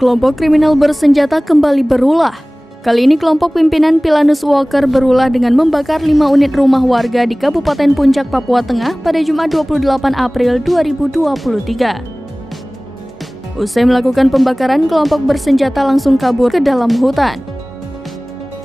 Kelompok kriminal bersenjata kembali berulah. Kali ini kelompok pimpinan Pilanus Walker berulah dengan membakar 5 unit rumah warga di Kabupaten Puncak, Papua Tengah pada Jumat 28 April 2023. Usai melakukan pembakaran, kelompok bersenjata langsung kabur ke dalam hutan.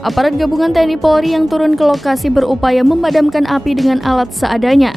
Aparat gabungan TNI Polri yang turun ke lokasi berupaya memadamkan api dengan alat seadanya.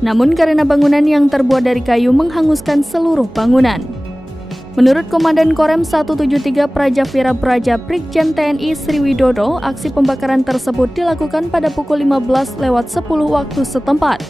Namun karena bangunan yang terbuat dari kayu menghanguskan seluruh bangunan. Menurut Komandan Korem 173 Praja Vira Praja Brigjen TNI Sriwidodo, aksi pembakaran tersebut dilakukan pada pukul 15 lewat 10 waktu setempat.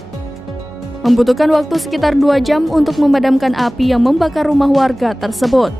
Membutuhkan waktu sekitar 2 jam untuk memadamkan api yang membakar rumah warga tersebut.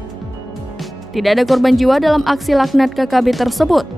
Tidak ada korban jiwa dalam aksi laknat KKB tersebut.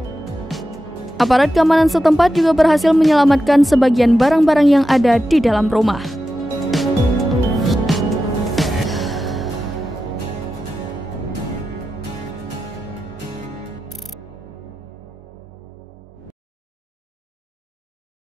Aparat keamanan setempat juga berhasil menyelamatkan sebagian barang-barang yang ada di dalam rumah.